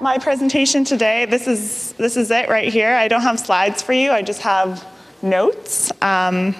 my presentation today. This is, this is it right here. I don't have slides for you, I just have notes, um,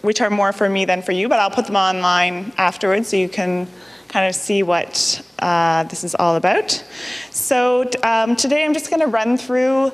which are more for me than for you, but I'll put them online afterwards so you can kind of see what uh, this is all about. So um, today I'm just going to run through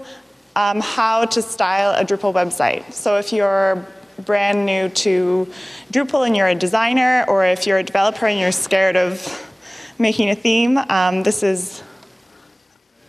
um, how to style a Drupal website. So if you're brand new to Drupal and you're a designer, or if you're a developer and you're scared of making a theme, um, this is,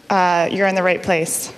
uh, you're in the right place.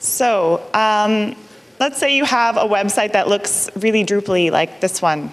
So um, let's say you have a website that looks really Drupal like this one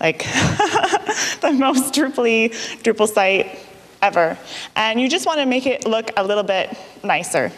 like the most Drupal Drupal site ever. And you just want to make it look a little bit nicer.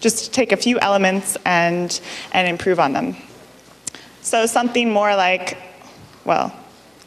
Just take a few elements and, and improve on them. So something more like, well,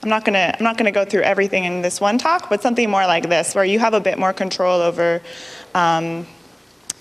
I'm not gonna I'm not gonna go through everything in this one talk, but something more like this, where you have a bit more control over um,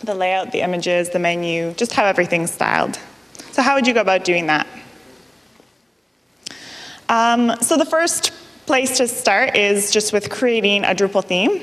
the layout, the images, the menu, just how everything's styled. So how would you go about doing that? Um, so the first place to start is just with creating a Drupal theme.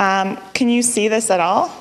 Um, can you see this at all?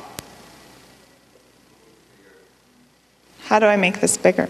How do I make this bigger?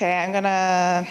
Okay, I'm gonna.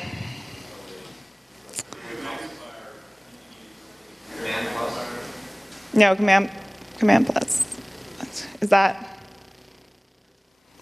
No, command, command plus. Is that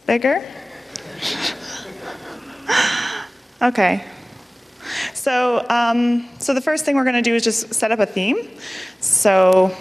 bigger? okay. So, um, so the first thing we're going to do is just set up a theme. So,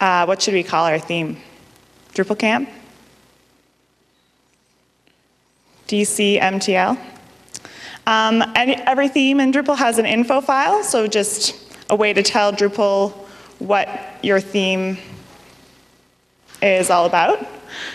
uh, what should we call our theme? Drupal Camp? DC MTL? Um, and every theme in Drupal has an info file, so just a way to tell Drupal what your theme is all about.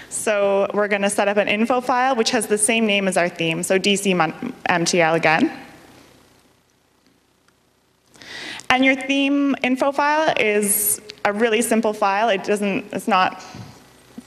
So we're going to set up an info file which has the same name as our theme, so DC MTL again. And your theme info file is a really simple file. It doesn't, it's not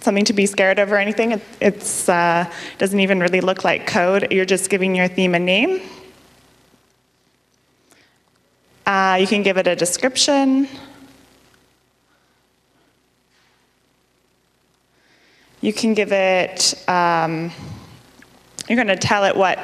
something to be scared of or anything. It it's, uh, doesn't even really look like code. You're just giving your theme a name. Uh, you can give it a description. You can give it, um, you're going to tell it what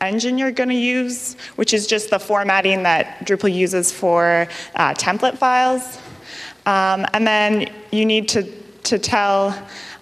engine you're going to use, which is just the formatting that Drupal uses for uh, template files. Um, and then you need to, to tell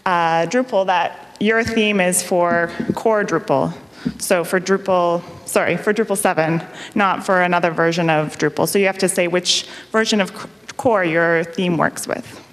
uh, Drupal that your theme is for core Drupal. So for Drupal, sorry, for Drupal 7, not for another version of Drupal. So you have to say which version of core your theme works with.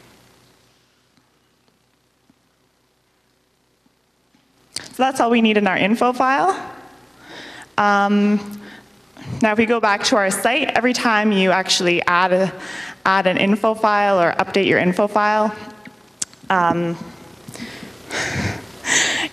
So that's all we need in our info file. Um, now if we go back to our site, every time you actually add, a, add an info file or update your info file, um,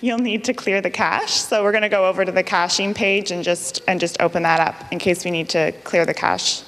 you'll need to clear the cache. So we're going to go over to the caching page and just, and just open that up in case we need to clear the cache.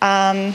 Um,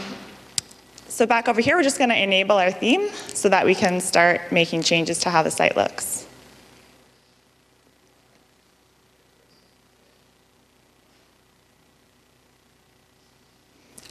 so back over here, we're just going to enable our theme so that we can start making changes to how the site looks.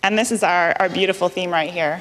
And this is our, our beautiful theme right here.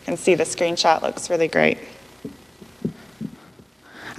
You can see the screenshot looks really great.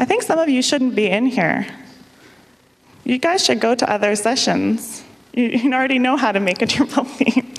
I think some of you shouldn't be in here. You guys should go to other sessions. You, you already know how to make a Drupal theme.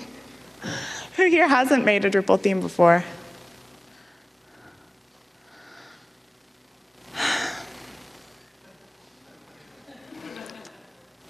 Who here hasn't made a Drupal theme before?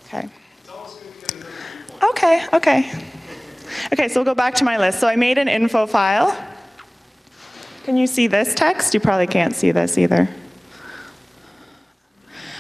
Okay. Okay, okay. Okay, so we'll go back to my list. So I made an info file. Can you see this text? You probably can't see this either.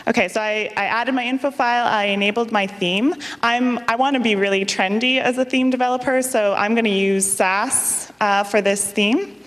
Okay, so I, I, added my info file, I enabled my theme. I'm, I want to be really trendy as a theme developer, so I'm going to use Sass uh, for this theme.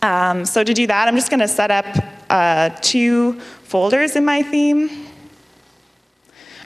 Um, so to do that, I'm just going to set up uh, two folders in my theme.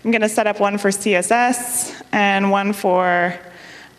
I'm going to set up one for CSS and one for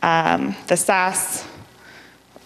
um, the Sass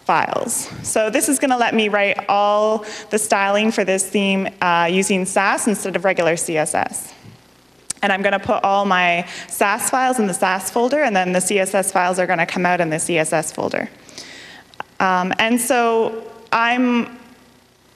files. So this is going to let me write all the styling for this theme uh, using Sass instead of regular CSS. And I'm going to put all my Sass files in the Sass folder, and then the CSS files are going to come out in the CSS folder. Um, and so I'm,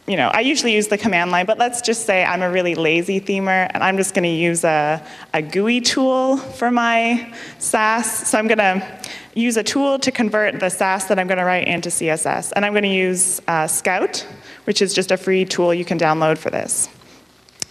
you know, I usually use the command line, but let's just say I'm a really lazy themer, and I'm just going to use a, a GUI tool for my Sass. So I'm going to use a tool to convert the Sass that I'm going to write into CSS. And I'm going to use uh, Scout, which is just a free tool you can download for this.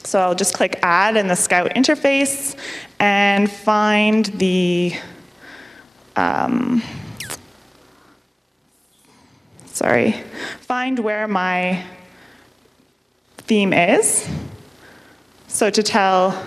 So I'll just click Add in the Scout interface and find the, um, sorry, find where my theme is. So to tell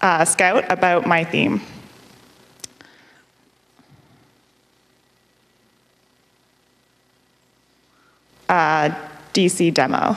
uh, Scout about my theme. Uh, DC demo.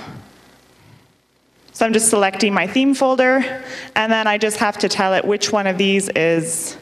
So I'm just selecting my theme folder, and then I just have to tell it which one of these is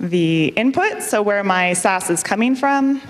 the input, so where my Sass is coming from,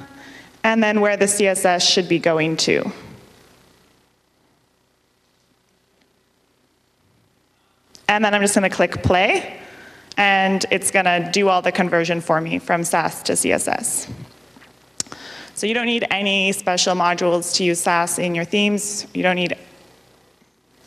and then where the CSS should be going to. And then I'm just going to click play, and it's going to do all the conversion for me from Sass to CSS. So you don't need any special modules to use Sass in your themes. You don't need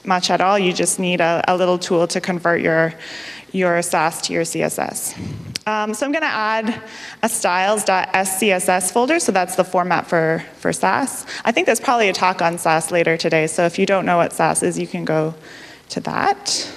much at all. You just need a, a little tool to convert your, your Sass to your CSS. Um, so I'm going to add a styles.scss folder, so that's the format for, for Sass. I think there's probably a talk on Sass later today, so if you don't know what Sass is, you can go to that.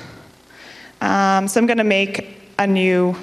Um, so I'm going to make a new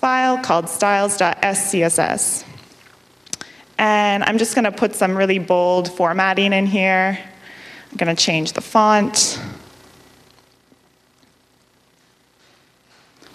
file called styles.scss. And I'm just going to put some really bold formatting in here. I'm going to change the font.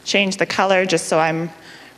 Change the color just so I'm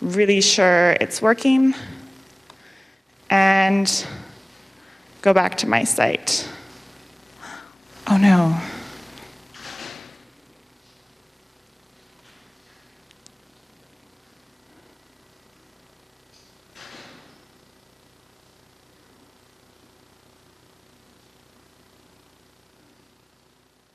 really sure it's working. And go back to my site. Oh no.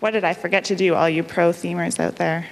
What did I forget to do, all you pro themers out there?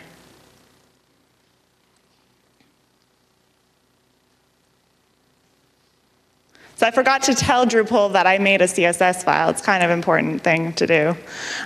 So I forgot to tell Drupal that I made a CSS file. It's kind of an important thing to do.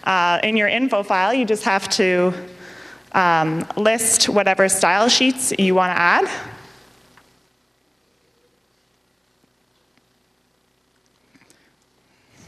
Uh, in your info file, you just have to um, list whatever style sheets you want to add.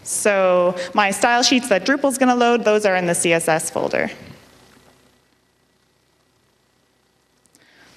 So my style sheets that Drupal's going to load, those are in the CSS folder.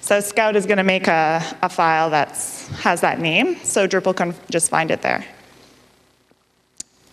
So Scout is going to make a, a file that has that name, so Drupal can just find it there.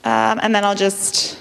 Um, and then I'll just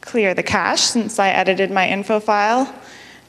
clear the cache since I edited my info file.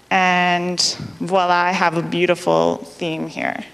And voila, I have a beautiful theme here.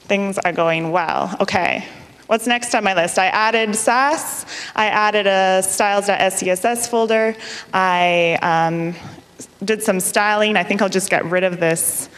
Things are going well. Okay, What's next on my list? I added Sass. I added a styles.scss folder. I um, did some styling. I think I'll just get rid of this,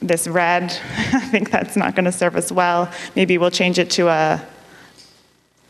this red. I think that's not going to serve us well. Maybe we'll change it to a,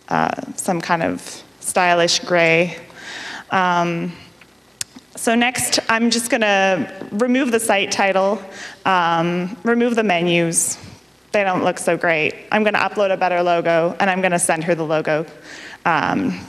uh, some kind of stylish gray. Um, so next, I'm just going to remove the site title, um, remove the menus, they don't look so great. I'm going to upload a better logo, and I'm going to send her the logo um,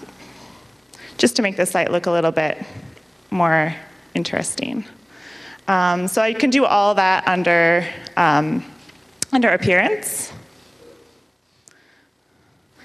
just to make the site look a little bit more interesting. Um, so I can do all that under, um, under appearance.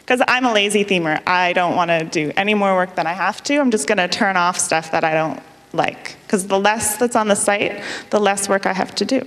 Because I'm a lazy themer. I don't want to do any more work than I have to. I'm just going to turn off stuff that I don't like. Because the less that's on the site, the less work I have to do.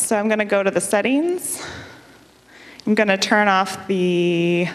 So I'm going to go to the settings. I'm going to turn off the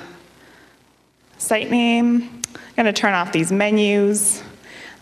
site name. I'm going to turn off these menus.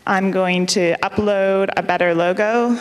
I'm going to upload a better logo.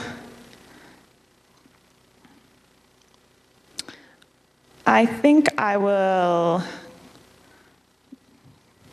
I think I will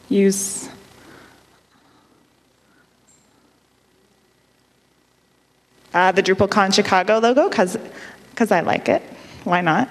use uh, the DrupalCon Chicago logo because because I like it. Why not?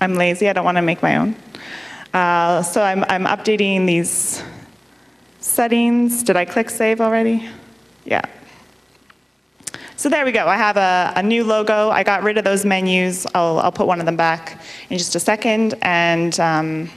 I'm lazy, I don't want to make my own. Uh, so I'm, I'm updating these settings. Did I click save already? Yeah. So there we go. I have a, a, new logo. I got rid of those menus. I'll, I'll put one of them back in just a second. And, um,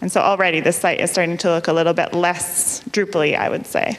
and so already this site is starting to look a little bit less Drupal I would say.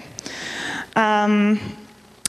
Um,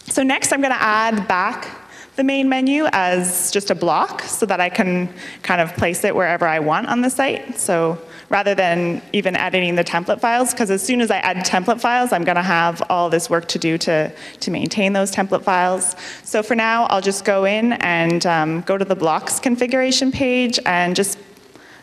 so next I'm going to add back the main menu as just a block so that I can kind of place it wherever I want on the site. So rather than even editing the template files, because as soon as I add template files, I'm going to have all this work to do to, to maintain those template files. So for now, I'll just go in and um, go to the blocks configuration page and just,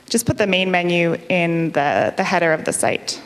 just put the main menu in the, the header of the site.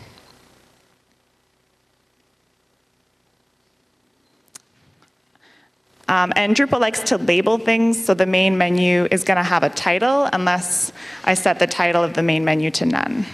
Um, and Drupal likes to label things, so the main menu is going to have a title unless I set the title of the main menu to none.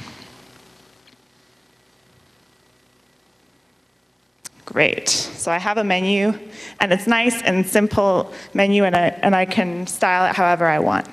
Great. So I have a menu, and it's nice and simple menu, and I, and I can style it however I want.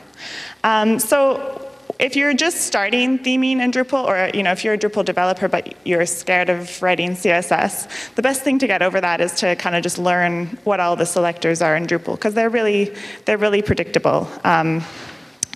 Um, so if you're just starting theming in Drupal, or you know, if you're a Drupal developer but you're scared of writing CSS, the best thing to get over that is to kind of just learn what all the selectors are in Drupal, because they're really, they're really predictable um,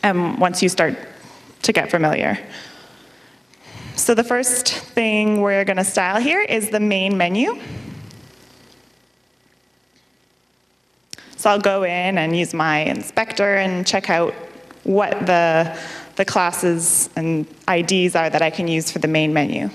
and once you start to get familiar. So the first thing we're going to style here is the main menu. So I'll go in and use my inspector and check out what the the classes and IDs are that I can use for the main menu.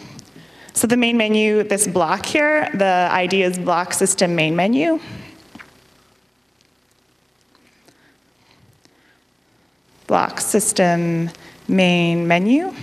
So the main menu, this block here, the ID is block system main menu. Block system main menu.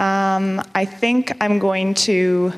Um, I think I'm going to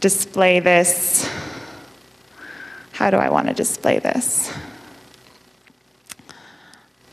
display this. How do I want to display this?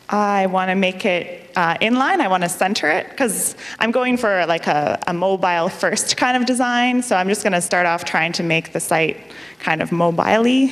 I want to make it uh, inline. I want to center it because I'm going for like a, a, mobile first kind of design. So I'm just going to start off trying to make the site kind of mobile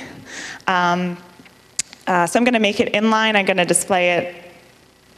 um, uh, so I'm going to make it inline. I'm going to display it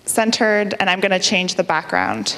centered, and I'm going to change the background.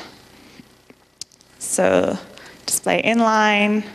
So display inline.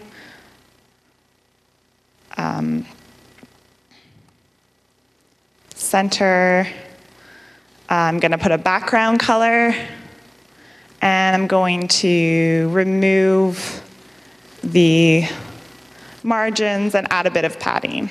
Um, center. I'm going to put a background color, and I'm going to remove the margins and add a bit of padding.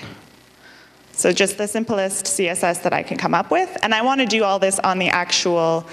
So just the simplest CSS that I can come up with. And I want to do all this on the actual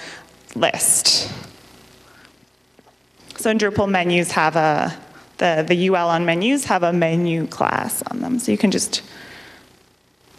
list. So in Drupal, menus have a, the, the UL on menus have a menu class on them. So you can just,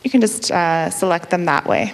you can just uh, select them that way.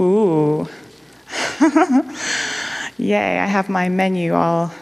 Ooh. Yay, I have my menu all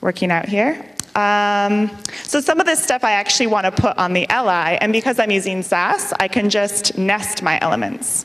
working out here. Um, so some of this stuff I actually want to put on the LI, and because I'm using Sass, I can just nest my elements.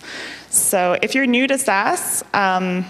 So if you're new to Sass, um,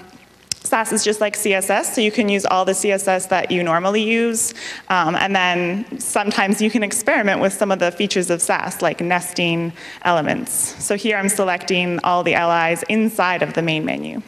Sass is just like CSS, so you can use all the CSS that you normally use. Um, and then sometimes you can experiment with some of the features of Sass, like nesting elements. So here I'm selecting all the LIs inside of the main menu.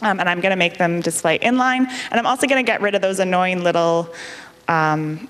Um, and I'm going to make them display inline. And I'm also going to get rid of those annoying little um,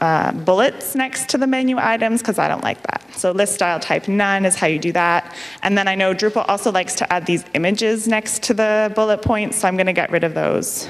uh, bullets next to the menu items because I don't like that. So list style type none is how you do that. And then I know Drupal also likes to add these images next to the bullet points, so I'm going to get rid of those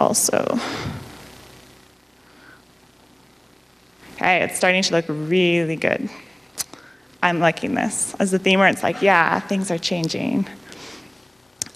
also. Okay, it's starting to look really good. I'm liking this. As a themer, it's like, yeah, things are changing.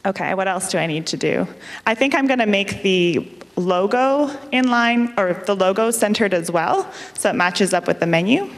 Okay, what else do I need to do? I think I'm going to make the logo inline, or the logo centered as well, so it matches up with the menu.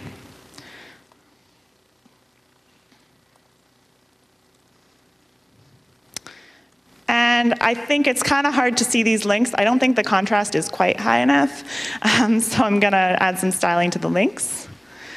And I think it's kind of hard to see these links. I don't think the contrast is quite high enough. Um, so I'm going to add some styling to the links.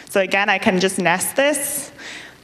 So again, I can just nest this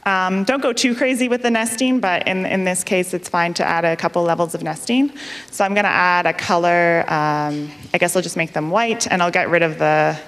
um, don't go too crazy with the nesting, but in, in this case, it's fine to add a couple levels of nesting. So I'm going to add a color. Um, I guess I'll just make them white, and I'll get rid of the.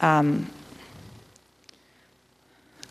Um,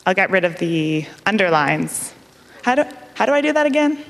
I'll get rid of the underlines. How do, how do I do that again?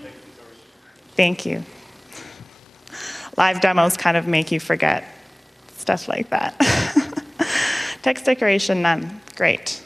Thank you. Live demos kind of make you forget stuff like that. Text decoration, none. Great.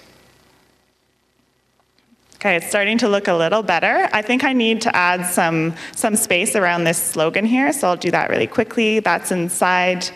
Okay, it's starting to look a little better. I think I need to add some, some space around this slogan here, so I'll do that really quickly. That's inside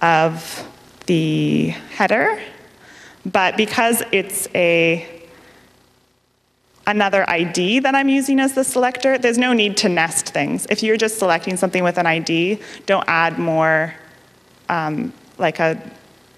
of the header, but because it's a another ID that I'm using as the selector, there's no need to nest things. If you're just selecting something with an ID, don't add more, um, like a,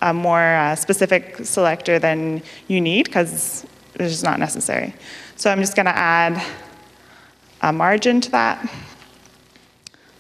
a more uh, specific selector than you need, because it's just not necessary. So I'm just going to add a margin to that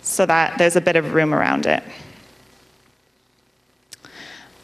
so that there's a bit of room around it.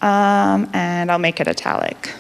Um, and I'll make it italic.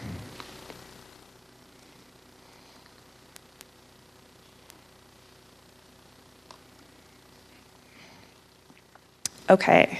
Okay,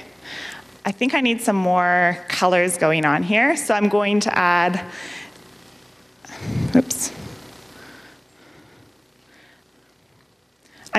I think I need some more colors going on here, so I'm going to add, oops.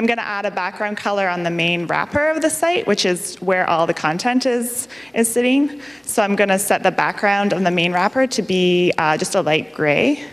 I'm going to add a background color on the main wrapper of the site, which is where all the content is, is sitting. So I'm going to set the background of the main wrapper to be uh, just a light gray.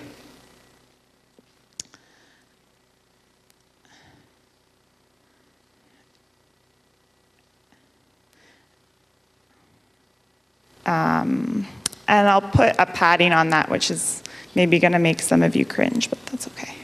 Um, and I'll put a padding on that, which is maybe going to make some of you cringe, but that's okay.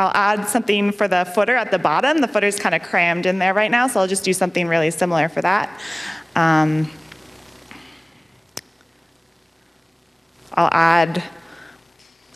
I'll add something for the footer at the bottom. The footer's kind of crammed in there right now, so I'll just do something really similar for that. Um, I'll add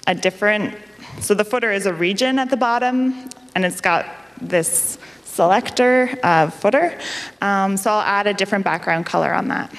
a different, so the footer is a region at the bottom, and it's got this selector uh, footer. Um, so I'll add a different background color on that.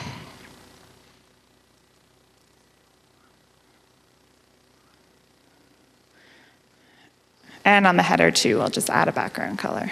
And on the header too, I'll just add a background color,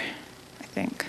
I think.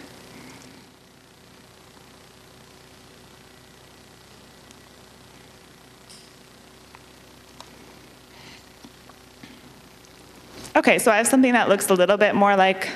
Okay, so I have something that looks a little bit more like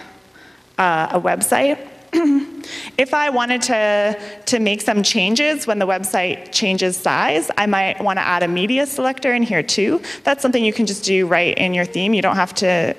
uh, a website. if I wanted to, to make some changes when the website changes size, I might want to add a media selector in here too. That's something you can just do right in your theme. You don't have to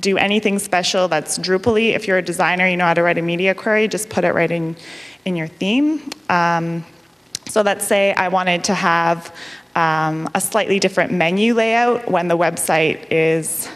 do anything special that's Drupal If you're a designer, you know how to write a media query, just put it right in, in your theme. Um, so let's say I wanted to have um, a slightly different menu layout when the website is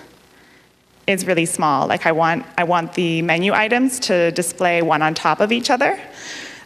is really small. Like I want, I want the menu items to display one on top of each other.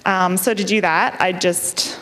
Um, so to do that, I just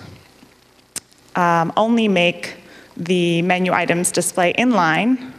um, only make the menu items display inline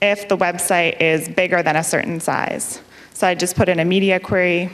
if the website is bigger than a certain size. So I just put in a media query,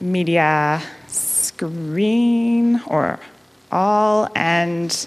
media screen or all, and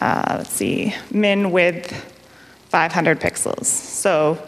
uh, let's see, min width 500 pixels. So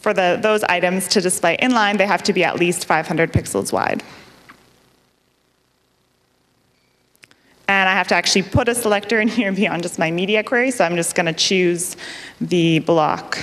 for the, those items to display inline, they have to be at least 500 pixels wide. And I have to actually put a selector in here beyond just my media query, so I'm just going to choose the block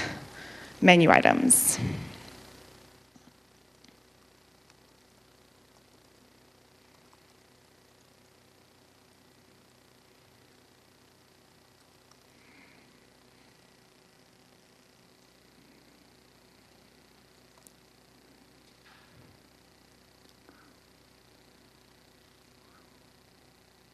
menu items.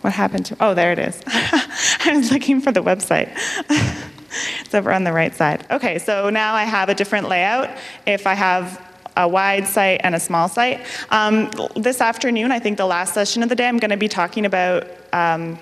What happened to, oh, there it is. I was looking for the website. it's over on the right side. Okay, so now I have a different layout. If I have a wide site and a small site. Um, this afternoon, I think the last session of the day, I'm going to be talking about um,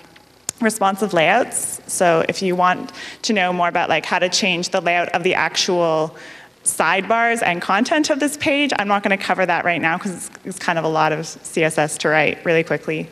responsive layouts. So if you want to know more about like how to change the layout of the actual sidebars and content of this page, I'm not going to cover that right now because it's, it's, kind of a lot of CSS to write really quickly.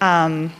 Um,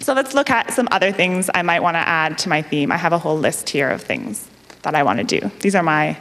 so let's look at some other things I might want to add to my theme. I have a whole list here of things that I want to do. These are my,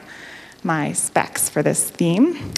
my specs for this theme.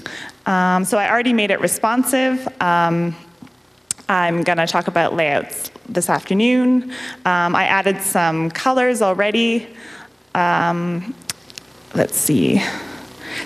Um, so I already made it responsive. Um, I'm going to talk about layouts this afternoon. Um, I added some colors already. Um, let's see.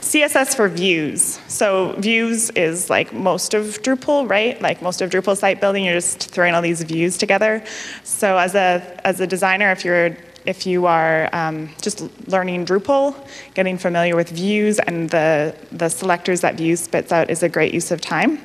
CSS for views. So views is like most of Drupal, right? Like most of Drupal site building, you're just throwing all these views together. So as a, as a designer, if you're if you are um, just learning Drupal, getting familiar with views and the, the selectors that views spits out is a great use of time.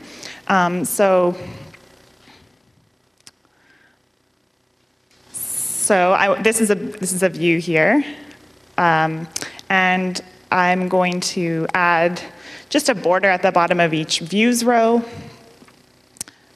Um, so So I, this, is a, this is a view here. Um, and I'm going to add just a border at the bottom of each views row.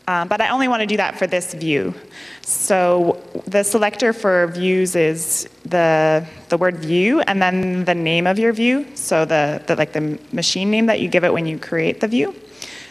Um, but I only want to do that for this view. So the selector for views is the, the word view and then the name of your view. So the, the, like the machine name that you give it when you create the view.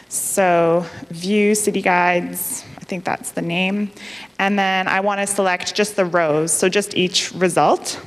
So view city guides, I think that's the name. And then I want to select just the rows, so just each result.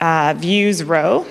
Uh, views row.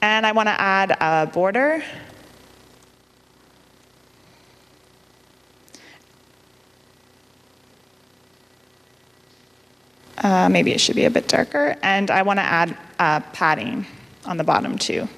And I want to add a border. Uh, maybe it should be a bit darker. And I want to add uh, padding on the bottom too.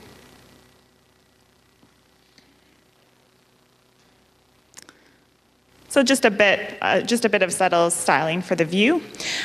So just a bit, uh, just a bit of subtle styling for the view.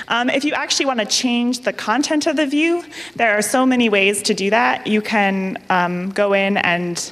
Um, if you actually want to change the content of the view, there are so many ways to do that. You can um, go in and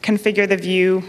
configure the view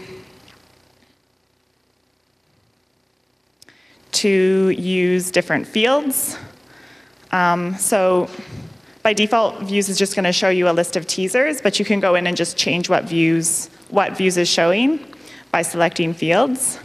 to use different fields. Um, so by default, views is just going to show you a list of teasers, but you can go in and just change what views, what views is showing by selecting fields.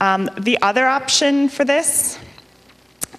Um, the other option for this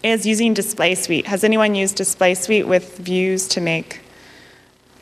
is using Display Suite. Has anyone used Display Suite with views to make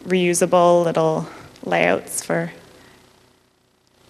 reusable little layouts for?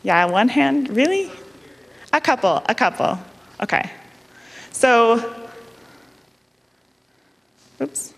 Yeah, one hand, really? A couple, a couple. Okay. So, oops.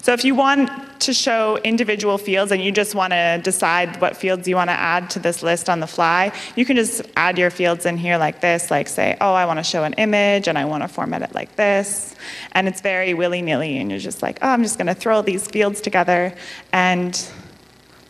So if you want to show individual fields and you just want to decide what fields you want to add to this list on the fly, you can just add your fields in here like this, like say, oh, I want to show an image and I want to format it like this. And it's very willy-nilly and you're just like, oh, I'm just going to throw these fields together. And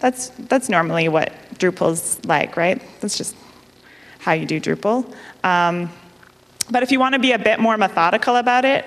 that's, that's normally what Drupal's like, right? That's just how you do Drupal. Um, but if you want to be a bit more methodical about it,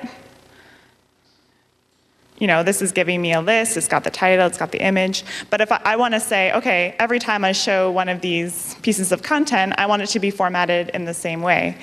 you know, this is giving me a list, it's got the title, it's got the image. But if I, I want to say, okay, every time I show one of these pieces of content, I want it to be formatted in the same way,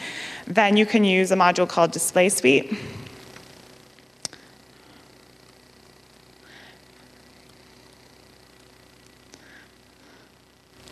then you can use a module called Display Suite.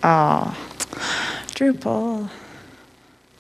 Oh, Drupal.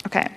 Okay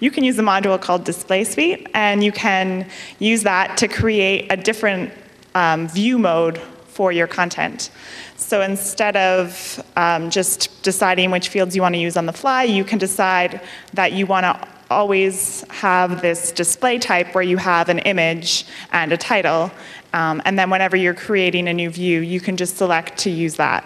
you can use a module called Display Suite, and you can use that to create a different um, view mode for your content. So instead of um, just deciding which fields you want to use on the fly, you can decide that you want to always have this display type where you have an image and a title. Um, and then whenever you're creating a new view, you can just select to use that.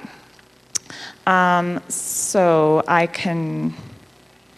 Um, so I can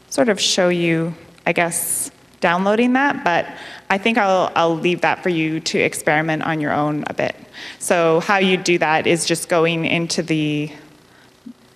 sort of show you I guess, downloading that, but I think I'll, I'll leave that for you to experiment on your own a bit. So how you do that is just going into the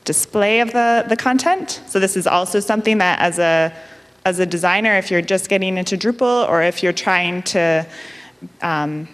display of the, the content. So this is also something that as a, as a designer, if you're just getting into Drupal or if you're trying to um,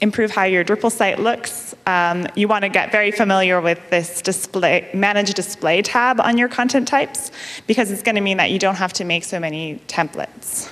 improve how your Drupal site looks, um, you want to get very familiar with this display, manage display tab on your content types because it's going to mean that you don't have to make so many templates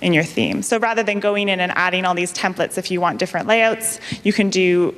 in your theme. So rather than going in and adding all these templates if you want different layouts, you can do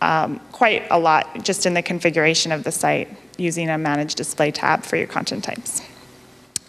um, quite a lot just in the configuration of the site using a manage display tab for your content types.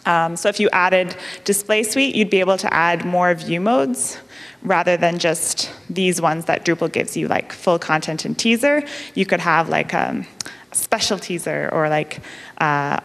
Um, so if you added display suite, you'd be able to add more view modes rather than just these ones that Drupal gives you, like full content and teaser. You could have like um, a special teaser or like uh,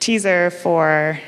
teaser for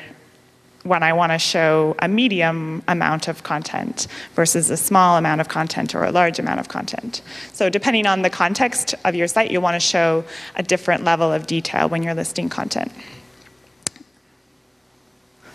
when I want to show a medium amount of content versus a small amount of content or a large amount of content. So depending on the context of your site, you want to show a different level of detail when you're listing content.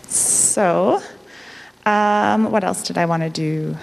So um, what else did I want to do?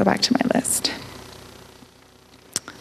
Go back to my list.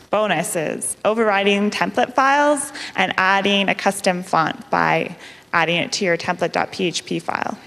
bonuses, overriding template files and adding a custom font by adding it to your template.php file.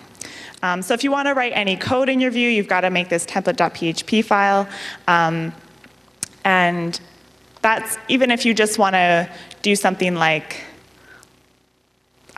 Um, so if you want to write any code in your view, you've got to make this template.php file. Um, and that's even if you just want to do something like,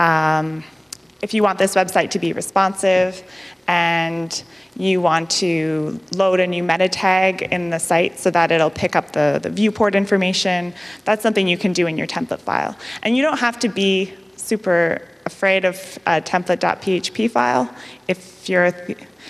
um, if you want this website to be responsive and you want to load a new meta tag in the site so that it'll pick up the, the viewport information, that's something you can do in your template file. And you don't have to be super afraid of a template.php file if you're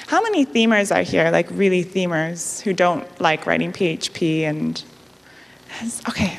how many themers are here like really themers who don't like writing php and okay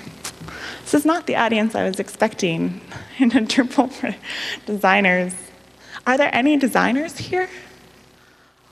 is not the audience i was expecting in a drupal for designers are there any designers here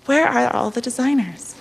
where are all the designers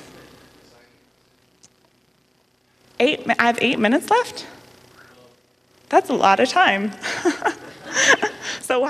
eight i have eight minutes left that's a lot of time so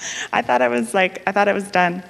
I thought I was like, I thought I was done.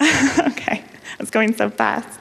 okay, it's going so fast.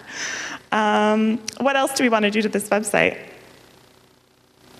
Um, what else do we want to do to this website?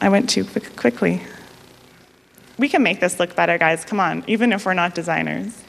I went too quick, quickly. We can make this look better, guys. Come on, even if we're not designers.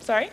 Sorry?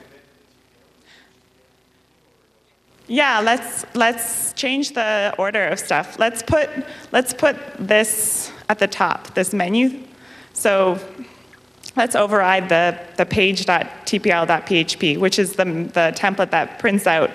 Yeah, let's let's change the order of stuff. Let's put let's put this at the top, this menu. So let's override the, the page.tpl.php, which is the, the template that prints out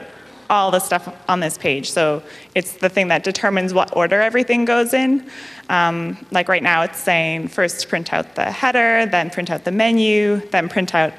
all the stuff on this page. So it's the thing that determines what order everything goes in. Um, like right now, it's saying first print out the header, then print out the menu, then print out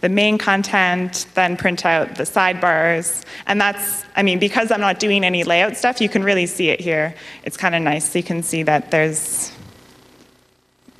the main content, then print out the sidebars. And that's, I mean, because I'm not doing any layout stuff, you can really see it here. It's kind of nice. So you can see that there's,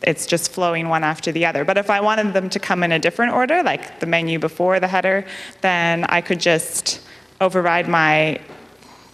it's just flowing one after the other. But if I wanted them to come in a different order, like the menu before the header, then I could just override my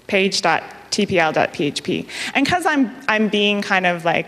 page.tpl.php. And because I'm, I'm being kind of like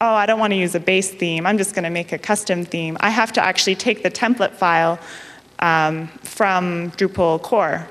oh, I don't want to use a base theme, I'm just going to make a custom theme. I have to actually take the template file um, from Drupal core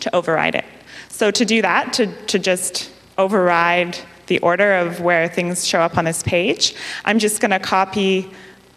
to override it. So to do that, to, to just override the order of where things show up on this page, I'm just going to copy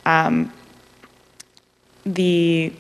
um, the,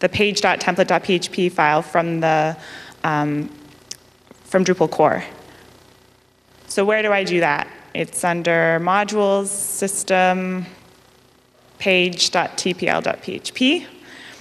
the page.template.php file from the um, from Drupal core. So where do I do that? It's under modules, system, page.tpl.php.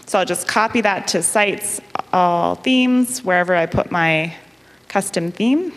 So I'll just copy that to sites, all themes, wherever I put my custom theme.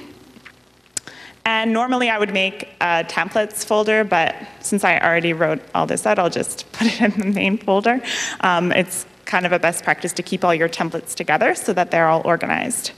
And normally I would make a templates folder, but since I already wrote all this out, I'll just put it in the main folder. Um, it's kind of a best practice to keep all your templates together so that they're all organized.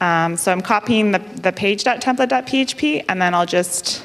Um, so I'm copying the, the page.template.php and then I'll just,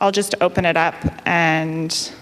I'll just open it up and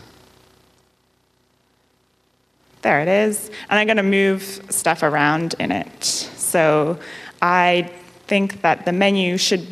there it is. And I'm going to move stuff around in it. So I think that the menu should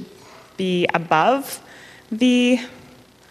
be above the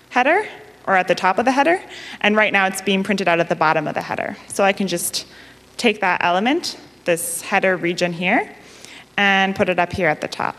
header or at the top of the header. And right now it's being printed out at the bottom of the header. So I can just take that element, this header region here, and put it up here at the top.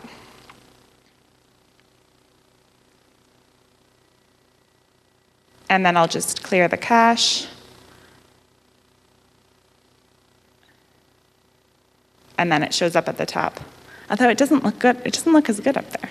And then I'll just clear the cache. And then it shows up at the top. Although it doesn't look good, it doesn't look as good up there.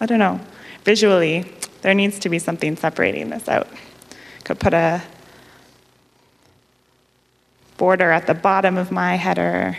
I don't know. Visually, there needs to be something separating this out. Could put a border at the bottom of my header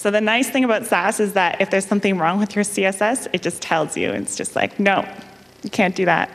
So the nice thing about Sass is that if there's something wrong with your CSS, it just tells you. It's just like, no, you can't do that.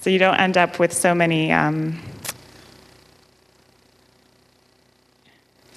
So you don't end up with so many. Um,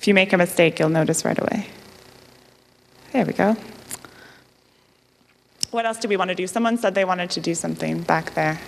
if you make a mistake, you'll notice right away. There we go. What else do we want to do? Someone said they wanted to do something back there.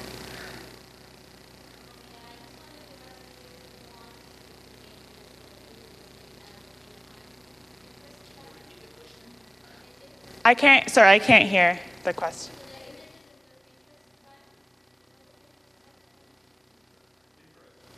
I can't, sorry, I can't hear the question.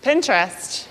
Pinterest.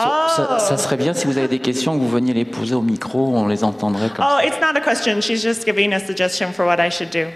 Ça, ça serait bien si vous avez des questions que vous veniez les poser au micro, on les entendrait comme Oh, it's not a question. She's just giving a suggestion for what I should do.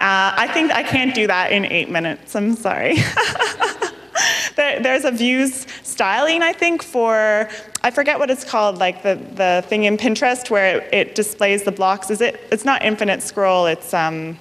Uh, I think I can't do that in eight minutes. I'm sorry. there, there's a views styling, I think, for, I forget what it's called, like the, the thing in Pinterest where it, it displays the blocks. Is it, it's not infinite scroll, it's um,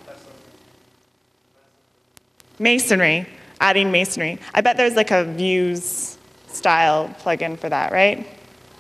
masonry, adding masonry. I bet there's like a views style plugin for that, right?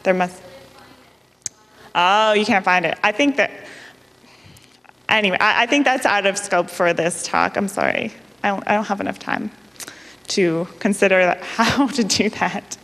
There must. Oh, you can't find it. I think that. Anyway, I, I think that's out of scope for this talk. I'm sorry. I don't, I don't have enough time to consider how to do that.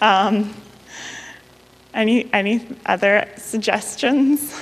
Um, any, any other suggestions?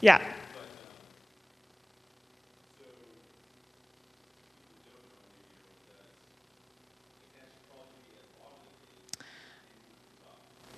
Yeah.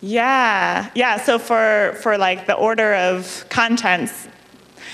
Yeah, yeah. So for for like the order of contents,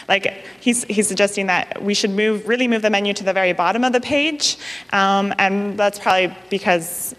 like he's he's suggesting that we should move really move the menu to the very bottom of the page, um, and that's probably because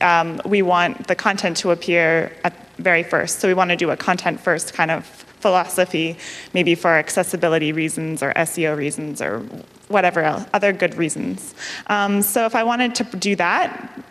um, we want the content to appear at very first. So we want to do a content first kind of philosophy, maybe for accessibility reasons or SEO reasons or whatever else, other good reasons. Um, so if I wanted to do that,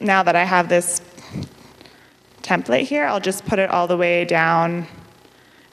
now that I have this template here, I'll just put it all the way down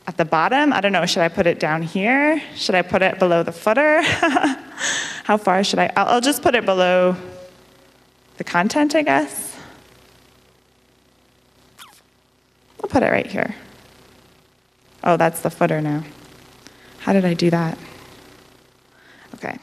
at the bottom. I don't know, should I put it down here? Should I put it below the footer? How far should I? I'll, I'll just put it below the content, I guess. I'll put it right here. Oh, that's the footer now. How did I do that? Okay.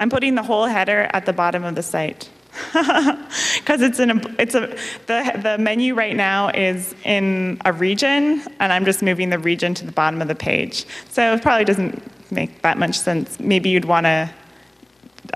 I'm putting the whole header at the bottom of the site. Because it's in a, it's a, the, the menu right now is in a region, and I'm just moving the region to the bottom of the page. So it probably doesn't make that much sense. Maybe you'd want to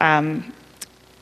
um,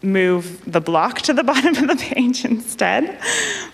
move the block to the bottom of the page instead.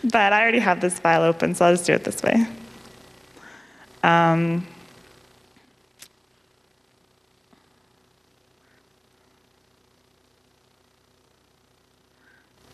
But I already have this file open, so I'll just do it this way. Um,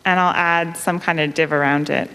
and I'll add some kind of div around it.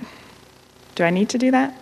Do I need to do that?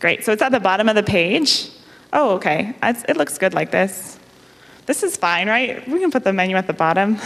Great, so it's at the bottom of the page. Oh, okay, it looks good like this. This is fine, right? We can put the menu at the bottom.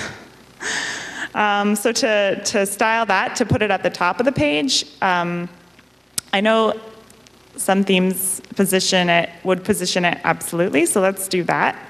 um, so to, to style that, to put it at the top of the page, um, I know some themes position it, would position it absolutely, so let's do that.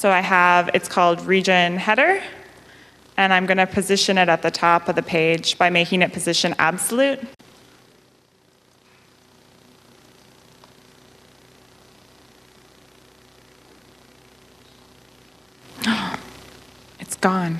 So I have, it's called region header, and I'm going to position it at the top of the page by making it position absolute. it's gone.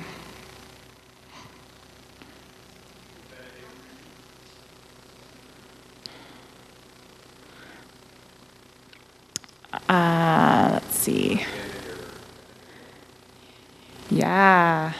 Uh, let's see. Yeah,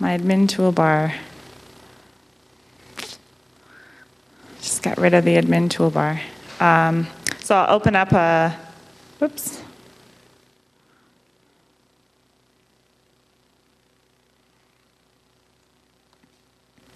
my admin toolbar. Just got rid of the admin toolbar. Um, so I'll open up a, whoops.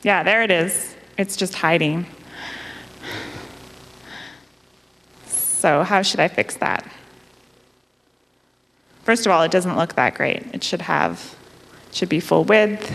Yeah, there it is. It's just hiding. So how should I fix that? First of all, it doesn't look that great. It should have, should be full width.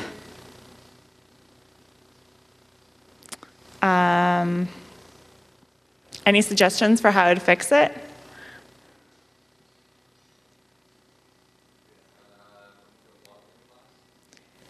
Um, any suggestions for how I'd fix it?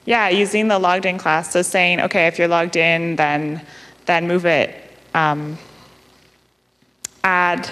Yeah, using the logged in class. So saying, okay, if you're logged in, then then move it, um, add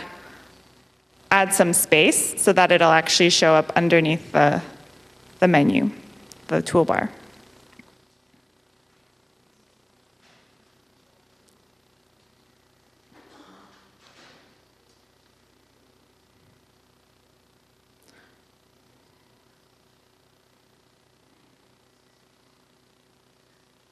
add some space so that it'll actually show up underneath the, the menu, the toolbar.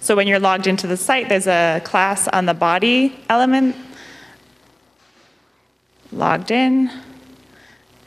So when you're logged into the site, there's a class on the body element. Logged in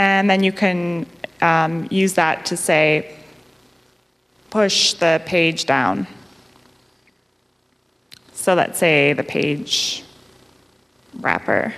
and then you can um, use that to say, push the page down. So let's say the page wrapper.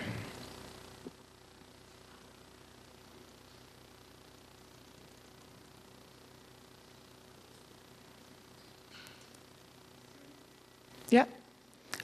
Yep.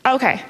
Okay.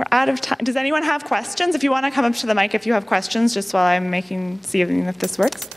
We're out of time. Does anyone have questions? If you want to come up to the mic if you have questions, just while I'm making, seeing if this works.